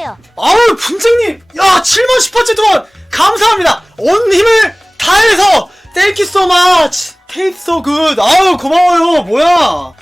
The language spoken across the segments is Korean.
해주세요. 아우 분쟁님! 야 7만 슈퍼챗 동안 감사합니다! 온 힘을 다해서! Thank you so much! Taste so good! 아우 고마워요! 뭐야!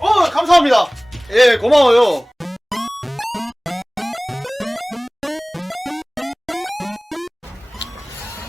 어 감사합니다! 예 고마워요!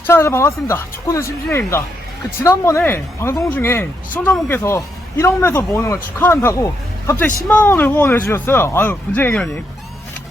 자, 네, 반갑습니다. 초코는 심심해입니다. 그, 지난번에 방송 중에 시청자분께서 1억 매서 모으는 걸 축하한다고 갑자기 10만원을 후원을 해주셨어요. 아유, 분쟁 해결님.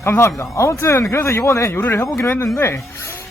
감사합니다. 아무튼, 그래서 이번에 요리를 해보기로 했는데,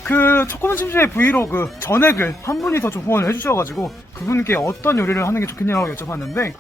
그, 초코는 심심해 브이로그 전액을 한 분이 더 좀 후원을 해주셔가지고, 그분께 어떤 요리를 하는 게 좋겠냐고 여쭤봤는데,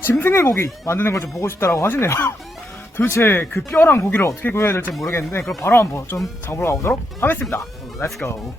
짐승의 고기 만드는 걸 좀 보고 싶다라고 하시네요. 도대체 그 뼈랑 고기를 어떻게 구해야 될지 모르겠는데, 그럼 바로 한번 좀 장보러 가보도록 하겠습니다. 렛츠고.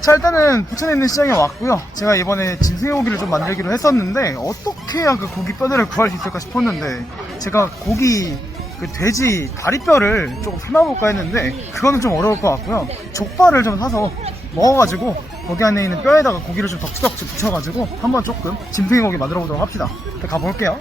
자 일단은 부천에 있는 시장에 왔고요. 제가 이번에 짐승의 고기를 좀 만들기로 했었는데 어떻게 해야 그 고기 뼈들을 구할 수 있을까 싶었는데 제가 고기 그 돼지 다리뼈를 조금 삶아볼까 했는데 그거는 좀 어려울 것 같고요. 족발을 좀 사서 먹어가지고 거기 안에 있는 뼈에다가 고기를 좀 덕지덕지 붙여가지고 한번 조금 짐승의 고기 만들어 보도록 합시다. 일단 가볼게요.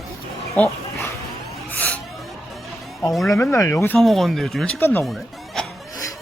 어? 아 원래 맨날 여기서 먹었는데 요즘 일찍 갔나 보네.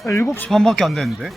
7시 반밖에 안 됐는데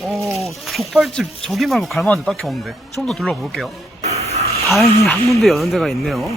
어, 족발집 저기 말고 갈 만한 데 딱히 없는데. 좀 더 둘러볼게요. 다행히 한 군데 여는 데가 있네요.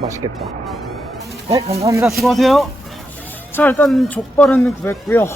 맛있겠다. 어, 감사합니다. 수고하세요. 자, 일단 족발은 구했고요.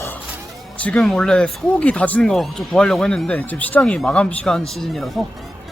지금 원래 소고기 다지는 거 좀 구하려고 했는데 지금 시장이 마감 시간 시즌이라서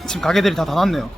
지금 가게들이 다 닫았네요.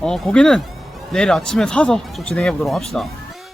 어, 거기는 내일 아침에 사서 좀 진행해 보도록 합시다.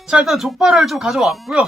자, 일단 족발을 좀 가져왔고요.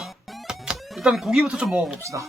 일단 고기부터 좀 먹어봅시다.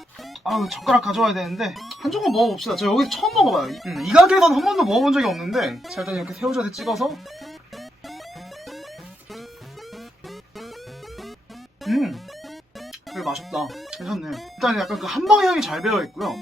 아유 젓가락 가져와야 되는데 한 조각 먹어봅시다. 저 여기 처음 먹어봐요. 이, 음, 이 가게에선 한 번도 먹어본 적이 없는데 자 일단 이렇게 새우젓에 찍어서 음 되게 맛있다. 괜찮네. 일단 약간 그 한방 향이 잘 배어 있고요.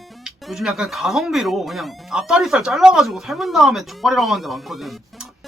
요즘 약간 가성비로 그냥 앞다리살 잘라가지고 삶은 다음에 족발이라고 하는 데 많거든.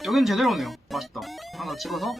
여긴 제대로네요. 맛있다. 하나 찍어서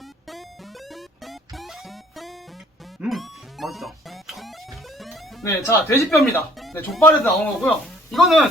음 맛있다. 네, 자, 돼지뼈입니다. 네, 족발에서 나온 거고요. 이거는,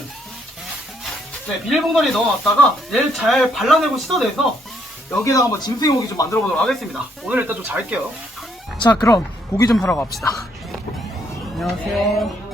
네, 비닐봉다리에 넣어놨다가 내일 잘 발라내고 씻어내서 여기에다가 한번 짐승의 고기 좀 만들어 보도록 하겠습니다. 오늘 일단 좀 잘게요. 자, 그럼 고기 좀 사러 갑시다. 안녕하세요.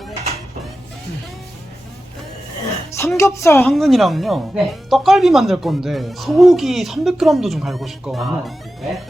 삼겹살 한 근이랑요. 네. 떡갈비 만들 건데 소고기 300g도 좀 갈고 싶거든요. 아, 그래?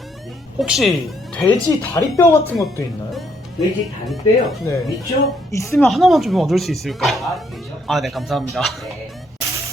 혹시 돼지 다리뼈 같은 것도 있나요? 돼지 다리뼈요? 네. 있죠? 있으면 하나만 좀 얻을 수 있을까요? 아, 되죠? 아, 네, 감사합니다. 네.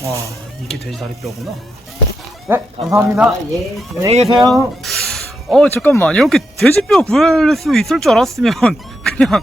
와, 이게 돼지 다리뼈구나. 네, 감사합니다. 예. 안녕히 계세요. 어, 잠깐만. 이렇게 돼지뼈 구할 수 있을 줄 알았으면 그냥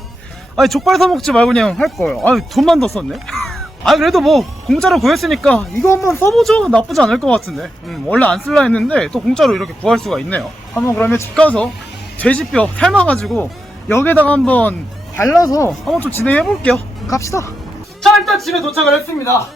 아니 족발 사 먹지 말고 그냥 할 거예요. 아, 돈만 더 썼네. 아, 그래도 뭐 공짜로 구했으니까 이거 한번 써보죠. 나쁘지 않을 것 같은데. 음, 원래 안 쓸라 했는데 또 공짜로 이렇게 구할 수가 있네요. 한번 그러면 집 가서 돼지뼈 삶아가지고 여기에다가 한번 발라서 한번 좀 진행해 볼게요. 갑시다. 자, 일단 집에 도착을 했습니다.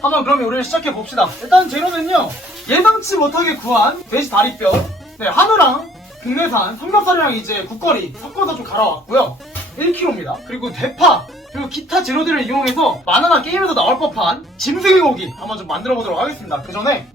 한번 그러면 우리를 시작해 봅시다. 일단 재료는요 예상치 못하게 구한 돼지 다리뼈, 네 한우랑 국내산 삼겹살이랑 이제 국거리 섞어서 좀 갈아왔고요. 1kg입니다. 그리고 대파 그리고 기타 재료들을 이용해서 만화나 게임에서 나올 법한 짐승의 고기 한번 좀 만들어 보도록 하겠습니다. 그 전에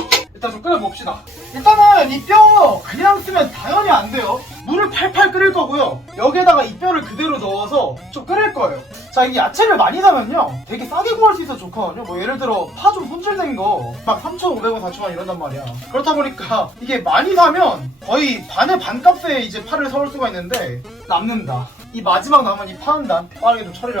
일단 좀 끓여봅시다. 일단은 이 뼈 그냥 쓰면 당연히 안 돼요. 물을 팔팔 끓일 거고요. 여기에다가 이 뼈를 그대로 넣어서 좀 끓일 거예요. 자, 이게 야채를 많이 사면요. 되게 싸게 구할 수 있어서 좋거든요. 뭐 예를 들어 파 좀 손질된 거 막 3,500원, 4,000원 이런단 말이야. 그렇다 보니까 이게 많이 사면 거의 반의 반값에 이제 파를 사올 수가 있는데 남는다. 이 마지막 남은 이 파는 난 빠르게 좀 처리를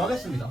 하겠습니다.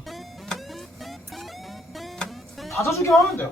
다져주기만 하면 돼요.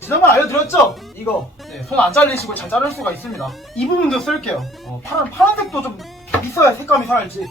지난번 알려드렸죠? 이거 네, 손 안 잘리시고 잘 자를 수가 있습니다. 이 부분도 쓸게요. 어, 파란, 파란색도 좀 있어야 색감이 살지.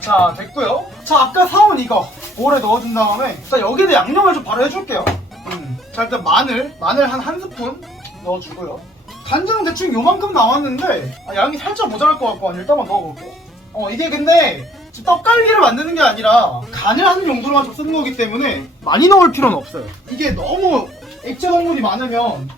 자 됐고요. 자 아까 사온 이거 볼에 넣어준 다음에 일단 여기다 양념을 좀 바로 해줄게요. 음. 자 일단 마늘 마늘 한 한 스푼 넣어주고요. 간장 대충 요만큼 나왔는데 아, 양이 살짝 모자랄 것 같고 한 일단만 넣어볼게요. 어 이게 근데 떡갈비를 만드는 게 아니라 간을 하는 용도로만 좀 쓰는 거기 때문에 많이 넣을 필요는 없어요. 이게 너무 액체 성분이 많으면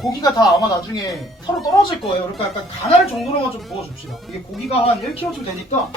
고기가 다 아마 나중에 서로 떨어질 거예요. 그러니까 약간 간할 정도로만 좀 부어줍시다. 이게 고기가 한 1kg쯤 되니까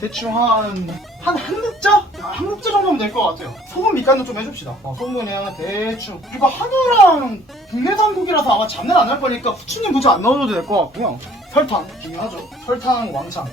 대충 한, 한, 한 국자? 아, 한 국자 정도면 될 것 같아요. 소금 밑간도 좀 해줍시다. 어, 소금 그냥 대충. 그리고 한우랑 국내산 고기라서 아마 잡내 안 날 거니까 후추님 굳이 안 넣어줘도 될 것 같고요. 설탕 중요하죠. 설탕 왕창.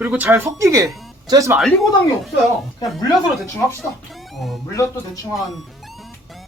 그리고 잘 섞이게. 제가 지금 알리고 당이 없어요. 그냥 물엿으로 대충 합시다. 어, 물엿도 대충 한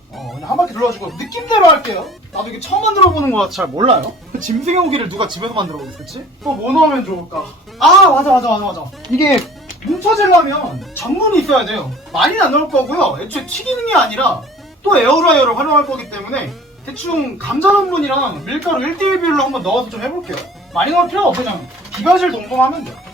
어, 그냥 한 바퀴 둘러주고 느낌대로 할게요. 나도 이게 처음 만들어보는 거라 잘 몰라요. 짐승의 고기를 누가 집에서 만들어 보겠지? 또 뭐 넣으면 좋을까? 아 맞아 맞아 맞아 맞아. 이게 뭉쳐지려면 전분이 있어야 돼요. 많이는 안 넣을 거고요. 애초에 튀기는 게 아니라 또 에어라이어를 활용할 거기 때문에 대충 감자 전분이랑 밀가루 1대1 비율로 한번 넣어서 좀 해볼게요. 많이 넣을 필요 없어 그냥 비바질 동동하면 돼.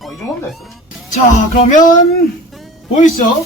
어, 이 정도면 됐어. 자, 그러면 보이시죠?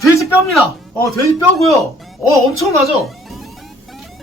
돼지 뼈입니다. 어, 돼지 뼈고요. 어, 엄청나죠?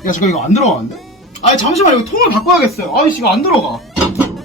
야, 잠깐 이거 안 들어가는데? 아니, 잠시만 이거 통을 바꿔야겠어요. 아이씨, 이거 안 들어가.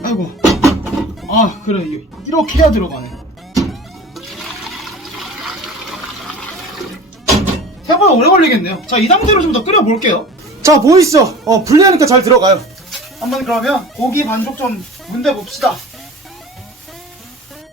아이고. 아, 그래. 이- 이렇게 해야 들어가네. 생각보다 오래 걸리겠네요. 자, 이 상태로 좀 더 끓여볼게요. 자, 보이시죠? 어, 분리하니까 잘 들어가요. 한번 그러면 고기 반죽 좀 문대 봅시다.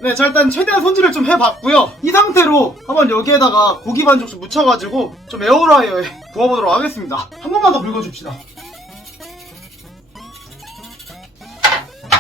네, 자 일단 최대한 손질을 좀 해봤고요. 이 상태로 한번 여기에다가 고기 반죽 좀 묻혀가지고 좀 에어라이어에 구워보도록 하겠습니다. 한 번만 더 긁어줍시다.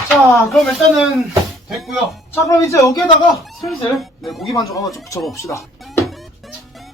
자, 그럼 일단은 됐고요. 자, 그럼 이제 여기에다가 슬슬 네, 고기 반죽 한번 좀 붙여봅시다.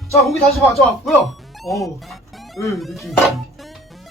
자, 고기 다시 가져왔고요. 어우, 으, 느낌.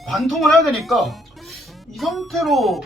반통을 해야 되니까 이 상태로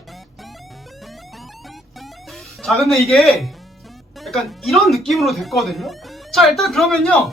자, 근데 이게 약간 이런 느낌으로 됐거든요. 자 일단 그러면요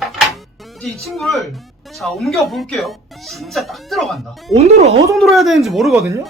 이제 이 친구를 자 옮겨 볼게요. 진짜 딱 들어간다. 온도를 어느 정도로 해야 되는지 모르거든요.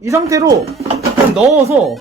이 상태로 일단 넣어서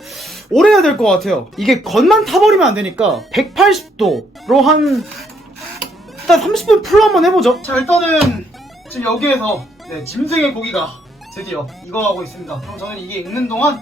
오래 해야 될 것 같아요. 이게 겉만 타버리면 안 되니까 180도로 한 일단 30분 풀로 한번 해보죠. 자 일단은 지금 여기에서 네, 짐승의 고기가 드디어 익어가고 있습니다. 그럼 저는 이게 익는 동안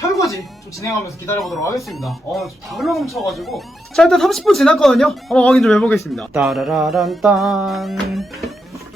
설거지 좀 진행하면서 기다려보도록 하겠습니다. 어, 좀다 흘러넘쳐가지고. 자, 일단 30분 지났거든요. 한번 확인 좀 해보겠습니다. 따라라란 딴.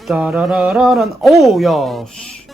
따라라라란. 어우, 야, 씨.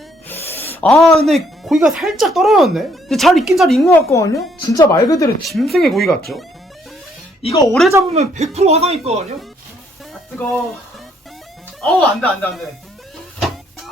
아, 근데 고기가 살짝 떨어졌네? 근데 잘 익긴 잘 익은 것 같거든요? 진짜 말 그대로 짐승의 고기 같죠? 이거 오래 잡으면 100% 화상 있거든요? 아, 뜨거워. 어우, 안 돼, 안 돼, 안 돼.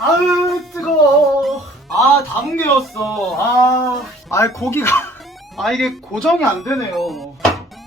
아유 뜨거워 아 다 뭉개졌어. 아, 아 고기가 아 이게 고정이 안 되네요.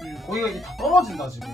음, 고기가 이게 다 떨어진다 지금.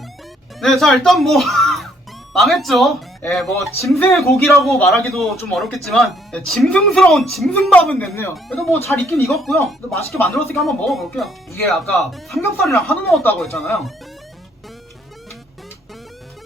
네 자 일단 뭐 망했죠. 예 뭐 짐승의 고기라고 말하기도 좀 어렵겠지만 예, 짐승스러운 짐승밥은 됐네요. 그래도 뭐 잘 익긴 익었고요. 그래도 맛있게 만들었으니까 한번 먹어볼게요. 이게 아까 삼겹살이랑 한우 넣었다고 했잖아요.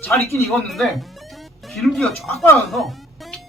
잘 익긴 익었는데 기름기가 쫙 빠져서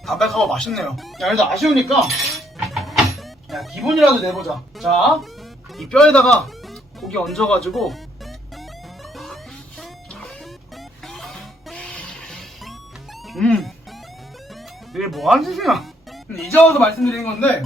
담백하고 맛있네요. 야, 일단 아쉬우니까, 야, 기분이라도 내보자. 자, 이 뼈에다가 고기 얹어가지고, 음, 이게 뭐하는 짓이야? 근데 이제 와서 말씀드리는 건데,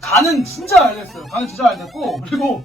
간은 진짜 잘 됐어요. 간은 진짜 잘 됐고, 그리고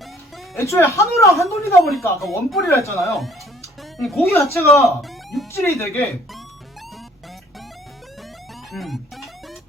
애초에 한우랑 한돈이다 보니까 아까 원뿔이라 했잖아요. 음, 고기 자체가 육질이 되게 음,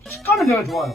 식감이 되게 좋아요.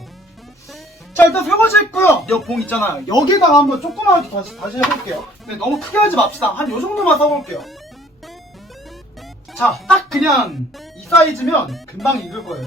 자, 일단 설거지 했고요. 여봉 있잖아요. 여기다가 한번 조그맣게 다시, 다시 해볼게요. 근데 너무 크게 하지 맙시다. 한 요 정도만 써볼게요. 자, 딱 그냥 이 사이즈면 금방 익을 거예요.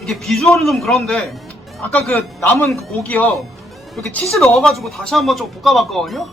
이게 비주얼은 좀 그런데, 아까 그 남은 그 고기요. 이렇게 치즈 넣어가지고 다시 한번 좀 볶아봤거든요?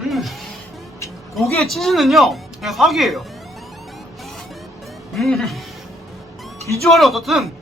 음. 고기의 치즈는요 그냥 사기예요 음 비주얼이 어떻든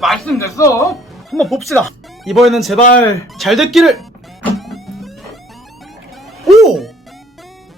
말씀됐어 한번 봅시다. 이번에는 제발 잘 됐기를. 오!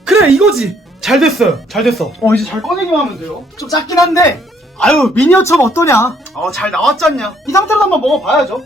그래 이거지. 잘 됐어요 잘 됐어. 어 이제 잘 꺼내기만 하면 돼요. 좀 작긴 한데. 아유 미니어처럼 어떠냐? 어잘 나왔잖냐? 이 상태로 한번 먹어봐야죠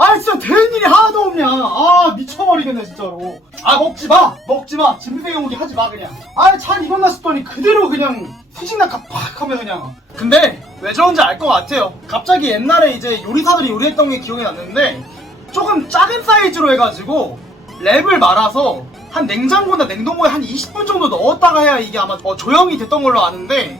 아 진짜 되는 일이 하나도 없냐. 아 미쳐버리겠네 진짜로. 아 먹지마. 먹지마. 짐승의 고기 하지마 그냥. 아잘 싶더니 그대로 그냥 수식낙하 팍 하면 그냥. 근데 왜 저런지 알 것 같아요. 갑자기 옛날에 이제 요리사들이 요리했던 게 기억이 났는데 조금 작은 사이즈로 해가지고 랩을 말아서 한 냉장고나 냉동고에 한 20분 정도 넣었다가 해야 이게 아마 어, 조형이 됐던 걸로 아는데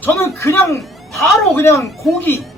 저는 그냥 바로 그냥 고기 뼈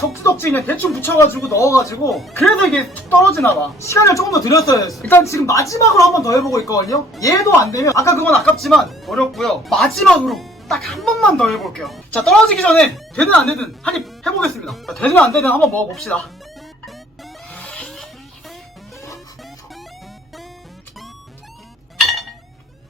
덕지덕지 그냥 대충 붙여가지고 넣어가지고 그래서 이게 툭 떨어지나 봐. 시간을 조금 더 들였어야 했어 일단 지금 마지막으로 한 번 더 해보고 있거든요. 얘도 안 되면 아까 그건 아깝지만 어렵고요. 마지막으로 딱 한 번만 더 해볼게요. 자 떨어지기 전에 되든 안 되든 한 입 해보겠습니다. 자, 되든 안 되든 한번 먹어봅시다.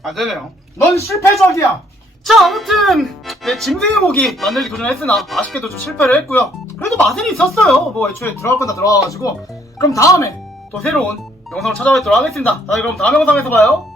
안 되네요. 넌 실패적이야. 자, 아무튼 내 짐승의 고기 만들기 도전했으나 아쉽게도 좀 실패를 했고요. 그래도 맛은 있었어요. 뭐 애초에 들어갈 건 다 들어가가지고. 그럼 다음에 또 새로운 영상을 찾아뵙도록 하겠습니다. 자, 그럼 다음 영상에서 봐요.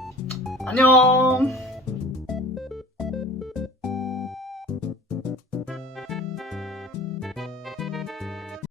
안녕.